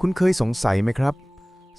คุณเคยสงสัยไหมครับ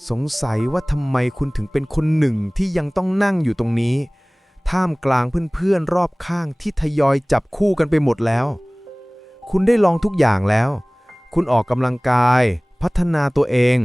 สงสัยว่าทำไมคุณถึงเป็นคนหนึ่งที่ยังต้องนั่งอยู่ตรงนี้ ท่ามกลางเพื่อนๆรอบข้างที่ทยอยจับคู่กันไปหมดแล้ว คุณได้ลองทุกอย่างแล้ว คุณออกกำลังกาย พัฒนาตัวเอง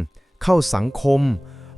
เข้าสังคม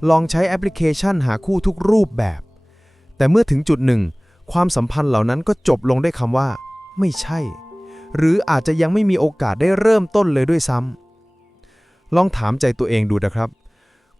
ลองใช้แอปพลิเคชันหาคู่ทุกรูปแบบ แต่เมื่อถึงจุดหนึ่ง ความสัมพันธ์เหล่านั้นก็จบลงด้วยคำว่า ไม่ใช่ หรืออาจจะยังไม่มีโอกาสได้เริ่มต้นเลยด้วยซ้ำ ลองถามใจตัวเองดูนะครับ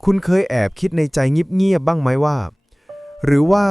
คุณเคยแอบคิดในใจเงียบๆบ้างไหมว่า หรือว่า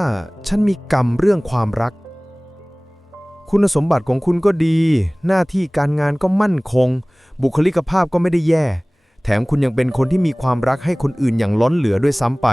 ฉันมีกรรมเรื่องความรัก คุณสมบัติของคุณก็ดี หน้าที่การงานก็มั่นคง บุคลิกภาพก็ไม่ได้แย่ แถมคุณยังเป็นคนที่มีความรักให้คนอื่นอย่างล้นเหลือด้วยซ้ำไป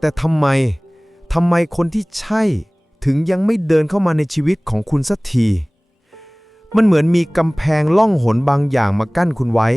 แต่ทำไมทำไมคนที่ใช่ถึงยังไม่เดินเข้ามาในชีวิตของคุณสักที มันเหมือนมีกำแพงล่องหนบางอย่างมากั้นคุณไว้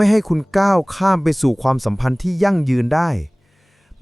ไม่ให้คุณก้าวข้ามไปสู่ความสัมพันธ์ที่ยั่งยืนได้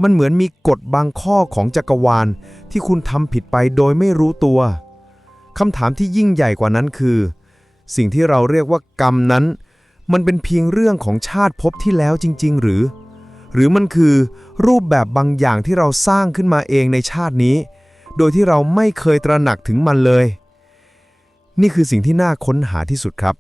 มันเหมือนมีกฎบางข้อของจักรวาลที่คุณทำผิดไปโดยไม่รู้ตัวคำถามที่ยิ่งใหญ่กว่านั้นคือ สิ่งที่เราเรียกว่ากรรมนั้น มันเป็นเพียงเรื่องของชาติภพที่แล้วจริง ๆ หรือ หรือมันคือรูปแบบบางอย่างที่เราสร้างขึ้นมาเองในชาตินี้ โดยที่เราไม่เคยตระหนักถึงมันเลย นี่คือสิ่งที่น่าค้นหาที่สุดครับ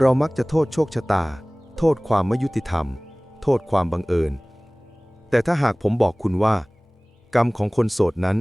เรามักจะโทษโชคชะตา โทษความไม่ยุติธรรม โทษความบังเอิญ แต่ถ้าหากผมบอกคุณว่า กรรมของคนโสดนั้น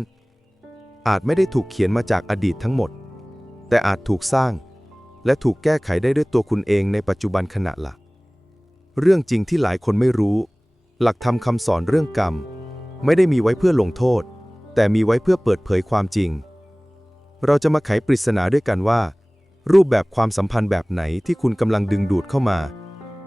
อาจไม่ได้ถูกเขียนมาจากอดีตทั้งหมด แต่อาจถูกสร้าง และถูกแก้ไขได้ด้วยตัวคุณเองในปัจจุบันขณะละเรื่องจริงที่หลายคนไม่รู้ หลักธรรมคำสอนเรื่องกรรม ไม่ได้มีไว้เพื่อลงโทษ แต่มีไว้เพื่อเปิดเผยความจริง เราจะมาไขปริศนาด้วยกันว่า รูปแบบความสัมพันธ์แบบไหนที่คุณกำลังดึงดูดเข้ามา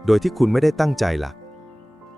โดยที่คุณไม่ได้ตั้งใจล่ะ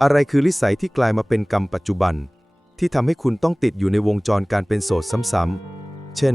อะไรคือลิสัยที่กลายมาเป็นกรรมปัจจุบัน ที่ทำให้คุณต้องติดอยู่ในวงจรการเป็นโสดซ้ำๆ เช่น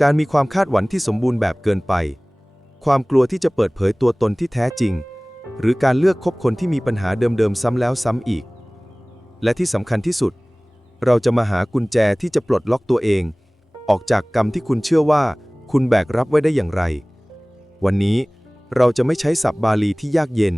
การมีความคาดหวังที่สมบูรณ์แบบเกินไป ความกลัวที่จะเปิดเผยตัวตนที่แท้จริง หรือการเลือกคบคนที่มีปัญหาเดิมๆซ้ำแล้วซ้ำอีก และที่สำคัญที่สุด เราจะมาหากุญแจที่จะปลดล็อกตัวเอง ออกจากกรรมที่คุณเชื่อว่า คุณแบกรับไว้ได้อย่างไร วันนี้เราจะไม่ใช้ศัพท์บาลีที่ยากเย็น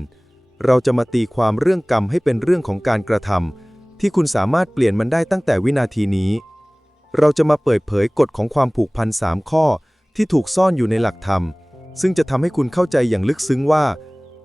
เราจะมาตีความเรื่องกรรมให้เป็นเรื่องของการกระทำที่คุณสามารถเปลี่ยนมันได้ตั้งแต่วินาทีนี้ เราจะมาเปิดเผยกฎของความผูกพันสามข้อที่ถูกซ่อนอยู่ในหลักธรรม ซึ่งจะทำให้คุณเข้าใจอย่างลึกซึ้งว่า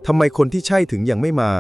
ทำไมคนที่ใช่ถึงยังไม่มา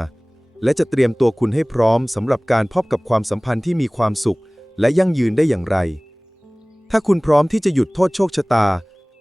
และจะเตรียมตัวคุณให้พร้อมสำหรับการพบกับความสัมพันธ์ที่มีความสุข และยั่งยืนได้อย่างไร ถ้าคุณพร้อมที่จะหยุดโทษโชคชะตา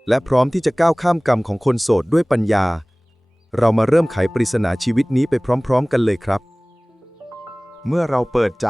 และพร้อมที่จะก้าวข้ามกรรมของคนโสดด้วยปัญญา เรามาเริ่มไขปริศนาชีวิตนี้ไปพร้อม ๆ กันเลยครับ เมื่อเราเปิดใจ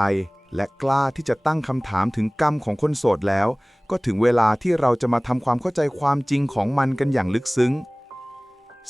และกล้าที่จะตั้งคำถามถึงกรรมของคนโสดแล้ว ก็ถึงเวลาที่เราจะมาทำความเข้าใจความจริงของมันกันอย่างลึกซึ้ง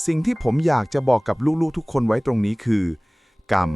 สิ่งที่ผมอยากจะบอกกับลูกๆทุกคนไว้ตรงนี้คือ กรรม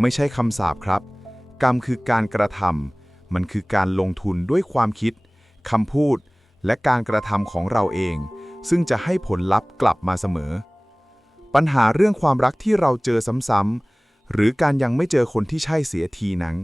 ไม่ใช่คำสาปครับ กรรมคือการกระทำมันคือการลงทุนด้วยความคิดคำพูด และการกระทำของเราเอง ซึ่งจะให้ผลลัพธ์กลับมาเสมอ ปัญหาเรื่องความรักที่เราเจอซ้ำๆหรือการยังไม่เจอคนที่ใช่เสียทีนั้น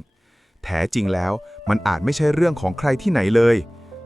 แท้จริงแล้วมันอาจไม่ใช่เรื่องของใครที่ไหนเลย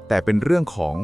แต่เป็นเรื่องของ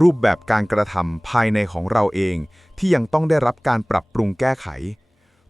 รูปแบบการกระทำภายในของเราเอง ที่ยังต้องได้รับการปรับปรุงแก้ไข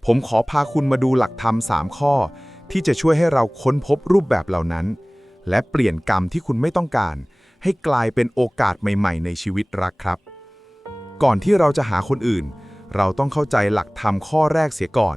ผมขอพาคุณมาดูหลักธรรม 3 ข้อ ที่จะช่วยให้เราค้นพบรูปแบบเหล่านั้น และเปลี่ยนกรรมที่คุณไม่ต้องการ ให้กลายเป็นโอกาสใหม่ๆ ในชีวิตรักครับ ก่อนที่เราจะหาคนอื่น เราต้องเข้าใจหลักธรรมข้อแรกเสียก่อน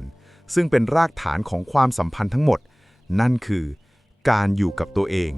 ซึ่งเป็นรากฐานของความสัมพันธ์ทั้งหมด นั่นคือ การอยู่กับตัวเอง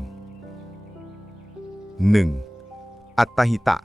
1. อัตตหิตะ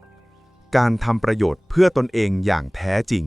การทำประโยชน์เพื่อตนเองอย่างแท้จริง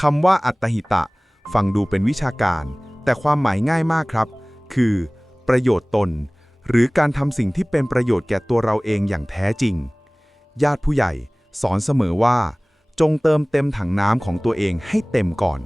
คำว่าอัตตหิตะ ฟังดูเป็นวิชาการ แต่ความหมายง่ายมากครับ คือ ประโยชน์ตน หรือการทำสิ่งที่เป็นประโยชน์แก่ตัวเราเองอย่างแท้จริง ญาติผู้ใหญ่สอนเสมอว่า จงเติมเต็มถังน้ำของตัวเองให้เต็มก่อน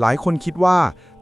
หลายคนคิดว่า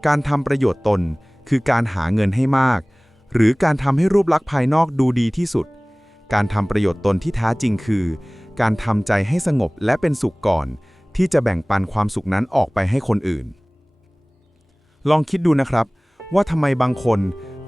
การทำประโยชน์ตนคือการหาเงินให้มาก หรือการทำให้รูปลักษณ์ภายนอกดูดีที่สุด การทำประโยชน์ตนที่แท้จริงคือ การทำใจให้สงบและเป็นสุขก่อน ที่จะแบ่งปันความสุขนั้นออกไปให้คนอื่น ลองคิดดูนะครับ ว่าทำไมบางคน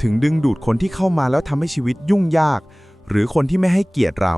ถึงดึงดูดคนที่เข้ามาแล้วทำให้ชีวิตยุ่งยาก หรือคนที่ไม่ให้เกียรติเรา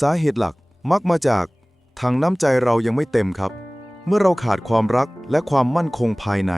สาเหตุหลักมักมาจากทางน้ำใจเรายังไม่เต็มครับ เมื่อเราขาดความรักและความมั่นคงภายใน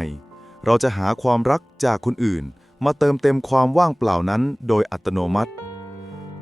เราจะหาความรักจากคนอื่น มาเติมเต็มความว่างเปล่านั้นโดยอัตโนมัติ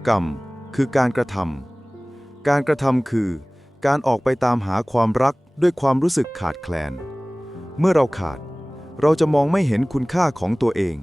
กรรมคือการกระทำการกระทำคือ การออกไปตามหาความรักด้วยความรู้สึกขาดแคลน เมื่อเราขาด เราจะมองไม่เห็นคุณค่าของตัวเอง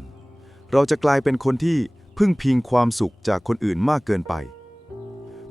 เราจะกลายเป็นคนที่พึ่งพิงความสุขจากคนอื่นมากเกินไป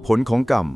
ผลของกรรม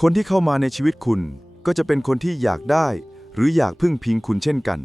คนที่เข้ามาในชีวิตคุณ ก็จะเป็นคนที่อยากได้ หรืออยากพึ่งพิงคุณเช่นกัน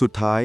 สุดท้าย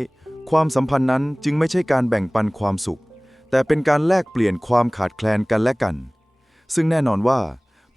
ความสัมพันธ์นั้นจึงไม่ใช่การแบ่งปันความสุข แต่เป็นการแลกเปลี่ยนความขาดแคลนกันและกัน ซึ่งแน่นอนว่า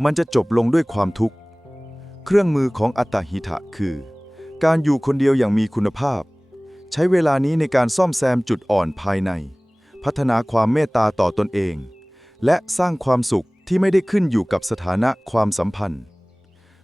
มันจะจบลงด้วยความทุกข์ เครื่องมือของอัตตหิทะคือ การอยู่คนเดียวอย่างมีคุณภาพ ใช้เวลานี้ในการซ่อมแซมจุดอ่อนภายใน พัฒนาความเมตตาต่อตนเอง และสร้างความสุขที่ไม่ได้ขึ้นอยู่กับสถานะความสัมพันธ์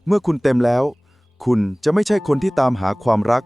เมื่อคุณเต็มแล้ว คุณจะไม่ใช่คนที่ตามหาความรัก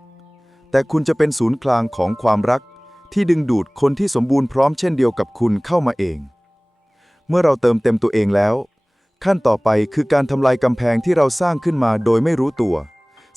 แต่คุณจะเป็นศูนย์กลางของความรัก ที่ดึงดูดคนที่สมบูรณ์พร้อมเช่นเดียวกับคุณเข้ามาเอง เมื่อเราเติมเต็มตัวเองแล้ว ขั้นต่อไปคือการทำลายกำแพงที่เราสร้างขึ้นมาโดยไม่รู้ตัว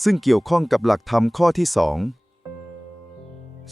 ซึ่งเกี่ยวข้องกับหลักธรรมข้อที่สอง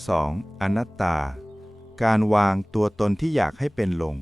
2. อนัตตา การวางตัวตนที่อยากให้เป็นลง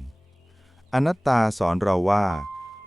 อนัตตาสอนเราว่า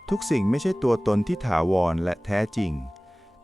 ทุกสิ่งไม่ใช่ตัวตนที่ถาวรและแท้จริง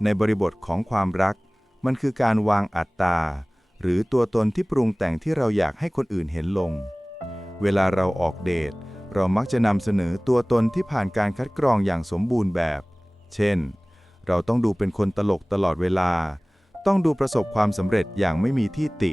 ในบริบทของความรัก มันคือการวางอัตตา หรือตัวตนที่ปรุงแต่งที่เราอยากให้คนอื่นเห็นลง เวลาเราออกเดท เรามักจะนำเสนอตัวตนที่ผ่านการคัดกรองอย่างสมบูรณ์แบบ เช่น เราต้องดูเป็นคนตลกตลอดเวลา ต้องดูประสบความสำเร็จอย่างไม่มีที่ติ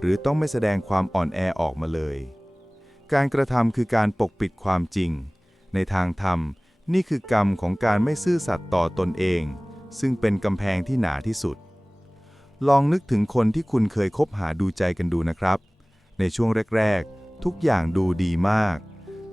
หรือต้องไม่แสดงความอ่อนแอออกมาเลย การกระทำคือการปกปิดความจริง ในทางธรรม นี่คือกรรมของการไม่ซื่อสัตย์ต่อตนเอง ซึ่งเป็นกำแพงที่หนาที่สุด ลองนึกถึงคนที่คุณเคยคบหาดูใจกันดูนะครับ ในช่วงแรก ๆ ทุกอย่างดูดีมาก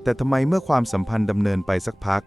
แต่ทำไมเมื่อความสัมพันธ์ดำเนินไปสักพัก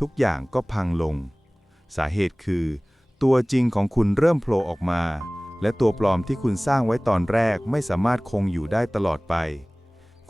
ทุกอย่างก็พังลง สาเหตุคือ ตัวจริงของคุณเริ่มโผล่ออกมา และตัวปลอมที่คุณสร้างไว้ตอนแรกไม่สามารถคงอยู่ได้ตลอดไป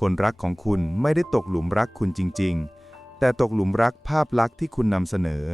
คนรักของคุณไม่ได้ตกหลุมรักคุณจริง ๆ แต่ตกหลุมรักภาพลักษณ์ที่คุณนำเสนอ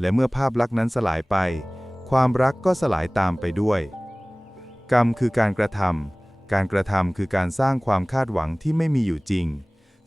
และเมื่อภาพลักษณ์นั้นสลายไป ความรักก็สลายตามไปด้วย กรรมคือการกระทำการกระทำคือการสร้างความคาดหวังที่ไม่มีอยู่จริง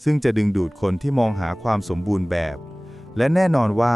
ซึ่งจะดึงดูดคนที่มองหาความสมบูรณ์แบบ และแน่นอนว่า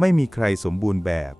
ไม่มีใครสมบูรณ์แบบ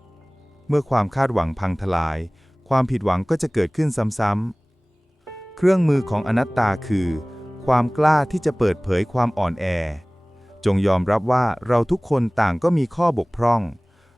เมื่อความคาดหวังพังทลาย ความผิดหวังก็จะเกิดขึ้นซ้ำๆ เครื่องมือของอนัตตาคือ ความกล้าที่จะเปิดเผยความอ่อนแอ จงยอมรับว่าเราทุกคนต่างก็มีข้อบกพร่อง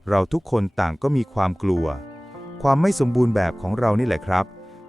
เราทุกคนต่างก็มีความกลัว ความไม่สมบูรณ์แบบของเรานี่แหละครับ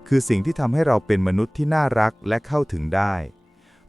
คือสิ่งที่ทำให้เราเป็นมนุษย์ที่น่ารักและเข้าถึงได้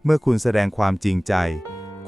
เมื่อคุณแสดงความจริงใจ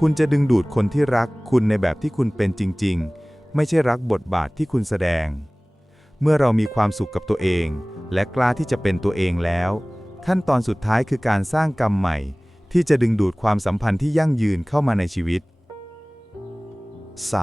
คุณจะดึงดูดคนที่รักคุณในแบบที่คุณเป็นจริง ๆ ไม่ใช่รักบทบาทที่คุณแสดง เมื่อเรามีความสุขกับตัวเอง และกล้าที่จะเป็นตัวเองแล้ว ขั้นตอนสุดท้ายคือการสร้างกรรมใหม่ ที่จะดึงดูดความสัมพันธ์ที่ยั่งยืนเข้ามาในชีวิต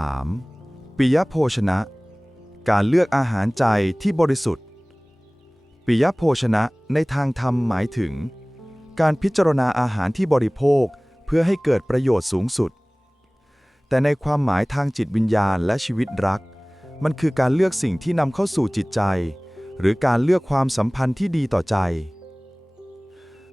3. ปิยโภชนะ การเลือกอาหารใจที่บริสุทธิ์ ปิยโภชนะในทางธรรมหมายถึง การพิจารณาอาหารที่บริโภคเพื่อให้เกิดประโยชน์สูงสุด แต่ในความหมายทางจิตวิญญาณและชีวิตรัก มันคือการเลือกสิ่งที่นำเข้าสู่จิตใจ หรือการเลือกความสัมพันธ์ที่ดีต่อใจ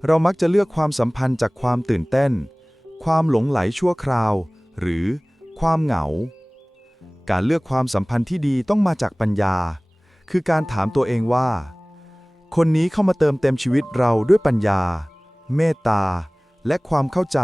เรามักจะเลือกความสัมพันธ์จากความตื่นเต้น ความหลงไหลชั่วคราว หรือความเหงา การเลือกความสัมพันธ์ที่ดีต้องมาจากปัญญา คือการถามตัวเองว่า คนนี้เข้ามาเติมเต็มชีวิตเราด้วยปัญญา เมตตา และความเข้าใจ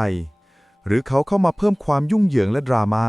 หรือเขาเข้ามาเพิ่มความยุ่งเหยิงและดราม่า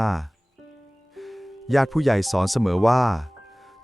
ญาติผู้ใหญ่สอนเสมอว่า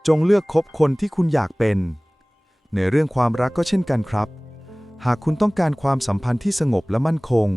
จงเลือกคบคนที่คุณอยากเป็น ในเรื่องความรักก็เช่นกันครับ หากคุณต้องการความสัมพันธ์ที่สงบและมั่นคง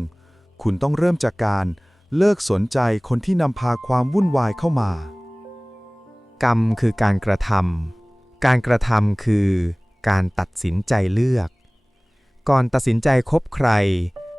คุณต้องเริ่มจากการเลิกสนใจคนที่นำพาความวุ่นวายเข้ามา กรรมคือการกระทำการกระทำคือการตัดสินใจเลือก ก่อนตัดสินใจคบใคร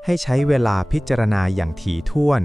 ให้ใช้เวลาพิจารณาอย่างถี่ถ้วน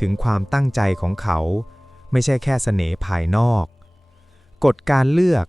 ถึงความตั้งใจของเขา ไม่ใช่แค่เสน่ห์ภายนอก กฎการเลือก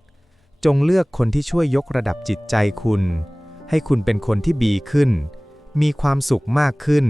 จงเลือกคนที่ช่วยยกระดับจิตใจคุณ ให้คุณเป็นคนที่ดีขึ้น มีความสุขมากขึ้น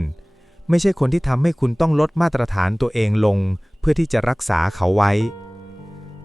ไม่ใช่คนที่ทำให้คุณต้องลดมาตรฐานตัวเองลง เพื่อที่จะรักษาเขาไว้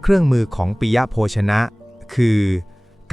เครื่องมือของปิยะโภชนะ คือ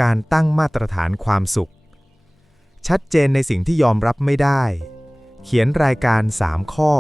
การตั้งมาตรฐานความสุข ชัดเจนในสิ่งที่ยอมรับไม่ได้ เขียนรายการ 3 ข้อ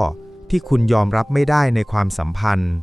ที่คุณยอมรับไม่ได้ในความสัมพันธ์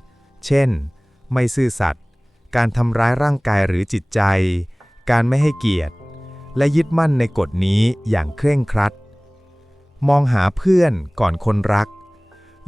เช่น ไม่ซื่อสัตย์ การทำร้ายร่างกายหรือจิตใจ การไม่ให้เกียรติ และยึดมั่นในกฎนี้อย่างเคร่งครัด มองหาเพื่อนก่อนคนรัก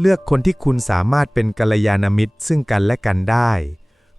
เลือกคนที่คุณสามารถเป็นกัลยาณมิตรซึ่งกันและกันได้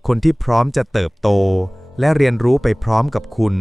คนที่พร้อมจะเติบโต และเรียนรู้ไปพร้อมกับคุณ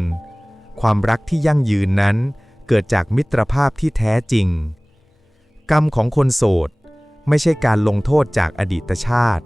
ความรักที่ยั่งยืนนั้น เกิดจากมิตรภาพที่แท้จริง กรรมของคนโสดไม่ใช่การลงโทษจากอดีตชาติ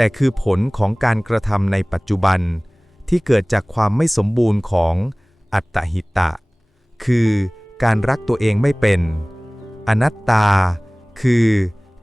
แต่คือผลของการกระทำในปัจจุบัน ที่เกิดจากความไม่สมบูรณ์ของอัตตหิตะ คือการรักตัวเองไม่เป็น อนัตตา คือ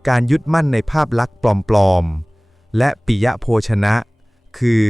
การยึดมั่นในภาพลักษณ์ปลอมๆ และปิยะโภชนะ คือ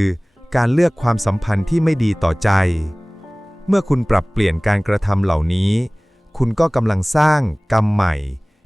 การเลือกความสัมพันธ์ที่ไม่ดีต่อใจ เมื่อคุณปรับเปลี่ยนการกระทำเหล่านี้ คุณก็กำลังสร้างกรรมใหม่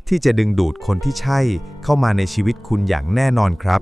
ที่จะดึงดูดคนที่ใช่เข้ามาในชีวิตคุณอย่างแน่นอนครับ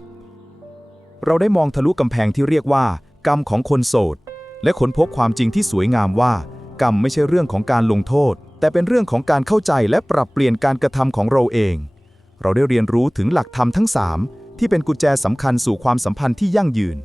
เราได้มองทะลุกำแพงที่เรียกว่า กรรมของคนโสด และค้นพบความจริงที่สวยงามว่า กรรมไม่ใช่เรื่องของการลงโทษ แต่เป็นเรื่องของการเข้าใจและปรับเปลี่ยนการกระทำของเราเอง เราได้เรียนรู้ถึงหลักธรรมทั้ง 3 ที่เป็นกุญแจสำคัญสู่ความสัมพันธ์ที่ยั่งยืน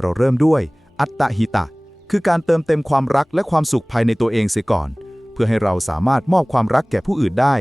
เราเริ่มด้วย อัตตหิตะ คือการเติมเต็มความรักและความสุขภายในตัวเองเสียก่อน เพื่อให้เราสามารถมอบความรักแก่ผู้อื่นได้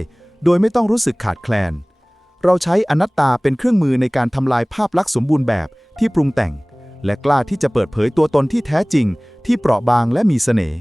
โดยไม่ต้องรู้สึกขาดแคลน เราใช้อนัตตาเป็นเครื่องมือในการทำลายภาพลักษณ์สมบูรณ์แบบที่ปรุงแต่ง และกล้าที่จะเปิดเผยตัวตนที่แท้จริง ที่เปราะบางและมีเสน่ห์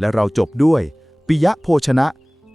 และเราจบด้วย ปิยะโภชนะ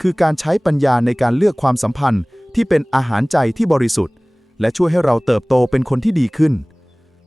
คือการใช้ปัญญาในการเลือกความสัมพันธ์ที่เป็นอาหารใจที่บริสุทธิ์ และช่วยให้เราเติบโตเป็นคนที่ดีขึ้น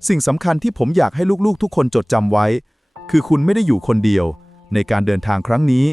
สิ่งสำคัญที่ผมอยากให้ลูกๆ ทุกคนจดจำไว้ คือคุณไม่ได้อยู่คนเดียว ในการเดินทางครั้งนี้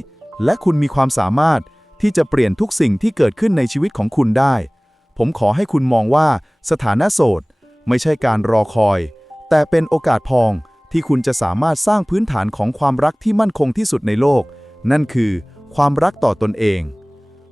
และคุณมีความสามารถที่จะเปลี่ยนทุกสิ่งที่เกิดขึ้นในชีวิตของคุณได้ ผมขอให้คุณมองว่าสถานะโสด ไม่ใช่การรอคอย แต่เป็นโอกาสพองที่คุณจะสามารถสร้างพื้นฐานของความรักที่มั่นคงที่สุดในโลก นั่นคือ ความรักต่อตนเอง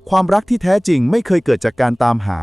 ความรักที่แท้จริงไม่เคยเกิดจากการตามหา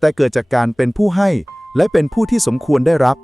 แต่เกิดจากการเป็นผู้ให้ และเป็นผู้ที่สมควรได้รับ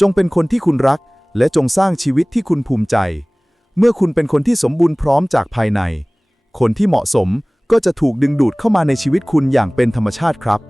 จงเป็นคนที่คุณรัก และจงสร้างชีวิตที่คุณภูมิใจ เมื่อคุณเป็นคนที่สมบูรณ์พร้อมจากภายใน คนที่เหมาะสมก็จะถูกดึงดูดเข้ามาในชีวิตคุณอย่างเป็นธรรมชาติครับ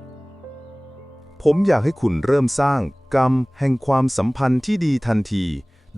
ผมอยากให้คุณเริ่มสร้างกรรมแห่งความสัมพันธ์ที่ดีทันที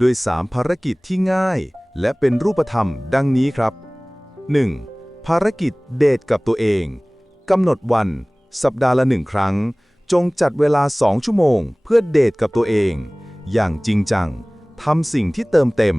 ด้วยสามภารกิจที่ง่าย และเป็นรูปธรรมดังนี้ครับ 1. ภารกิจเดทกับตัวเองกำหนดวัน สัปดาห์ละหนึ่งครั้ง จงจัดเวลา 2 ชั่วโมง เพื่อเดทกับตัวเอง อย่างจริงจังทำสิ่งที่เติมเต็ม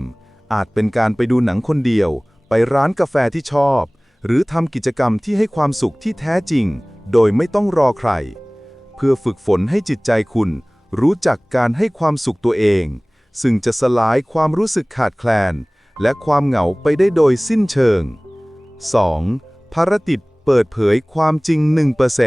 อาจเป็นการไปดูหนังคนเดียว ไปร้านกาแฟที่ชอบ หรือทำกิจกรรมที่ให้ความสุขที่แท้จริง โดยไม่ต้องรอใคร เพื่อฝึกฝนให้จิตใจคุณ รู้จักการให้ความสุขตัวเอง ซึ่งจะสลายความรู้สึกขาดแคลน และความเหงาไปได้โดยสิ้นเชิง 2. ภารติดเปิดเผยความจริง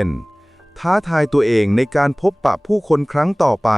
1%ท้าทายตัวเองในการพบปะผู้คนครั้งต่อไป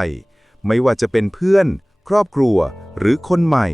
ไม่ว่าจะเป็นเพื่อน ครอบครัว หรือคนใหม่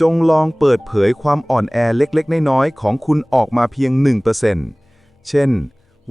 จงลองเปิดเผยความอ่อนแอเล็กๆ น้อยๆ ของคุณออกมาเพียง 1%เช่น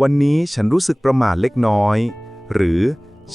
วันนี้ฉันรู้สึกประมาทเล็กน้อย หรือ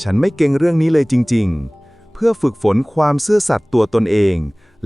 ฉันไม่เก่งเรื่องนี้เลยจริง ๆ เพื่อฝึกฝนความซื่อสัตย์ตัวตนเอง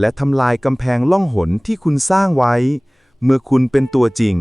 และทำลายกำแพงล่องหนที่คุณสร้างไว้ เมื่อคุณเป็นตัวจริง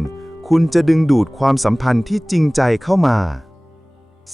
คุณจะดึงดูดความสัมพันธ์ที่จริงใจเข้ามา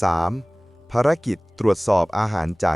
3. ภารกิจตรวจสอบอาหารใจ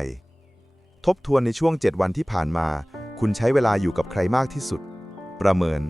ทบทวนในช่วง 7 วันที่ผ่านมา คุณใช้เวลาอยู่กับใครมากที่สุด ประเมิน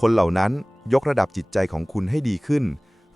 คนเหล่านั้นยกระดับจิตใจของคุณให้ดีขึ้น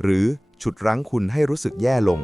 หรือฉุดรั้งคุณให้รู้สึกแย่ลง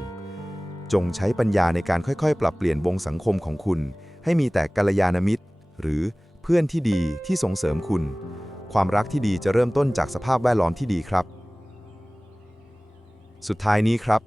จงใช้ปัญญาในการค่อยๆ ปรับเปลี่ยนวงสังคมของคุณ ให้มีแต่กัลยาณมิตร หรือเพื่อนที่ดีที่ส่งเสริมคุณ ความรักที่ดีจะเริ่มต้นจากสภาพแวดล้อมที่ดีครับ สุดท้ายนี้ครับ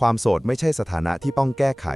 ความโสดไม่ใช่สถานะที่ต้องแก้ไข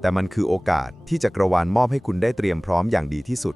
แต่มันคือโอกาสที่จักรวาลมอบให้คุณได้เตรียมพร้อมอย่างดีที่สุด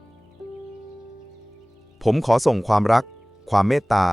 ผมขอส่งความรัก ความเมตตา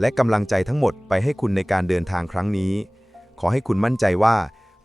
และกำลังใจทั้งหมดไปให้คุณในการเดินทางครั้งนี้ ขอให้คุณมั่นใจว่า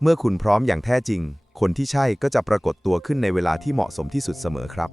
เมื่อคุณพร้อมอย่างแท้จริง คนที่ใช่ก็จะปรากฏตัวขึ้นในเวลาที่เหมาะสมที่สุดเสมอครับ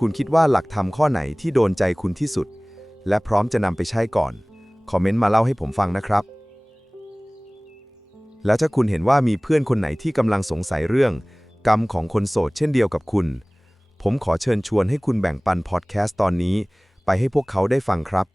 คุณคิดว่าหลักธรรมข้อไหนที่โดนใจคุณที่สุด และพร้อมจะนำไปใช้ก่อน คอมเมนต์มาเล่าให้ผมฟังนะครับ แล้วถ้าคุณเห็นว่ามีเพื่อนคนไหนที่กำลังสงสัยเรื่อง กรรมของคนโสดเช่นเดียวกับคุณ ผมขอเชิญชวนให้คุณแบ่งปันพอดแคสต์ตอนนี้ ไปให้พวกเขาได้ฟังครับ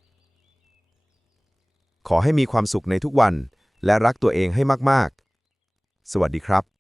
ขอให้มีความสุขในทุกวัน และรักตัวเองให้มากๆ สวัสดีครับ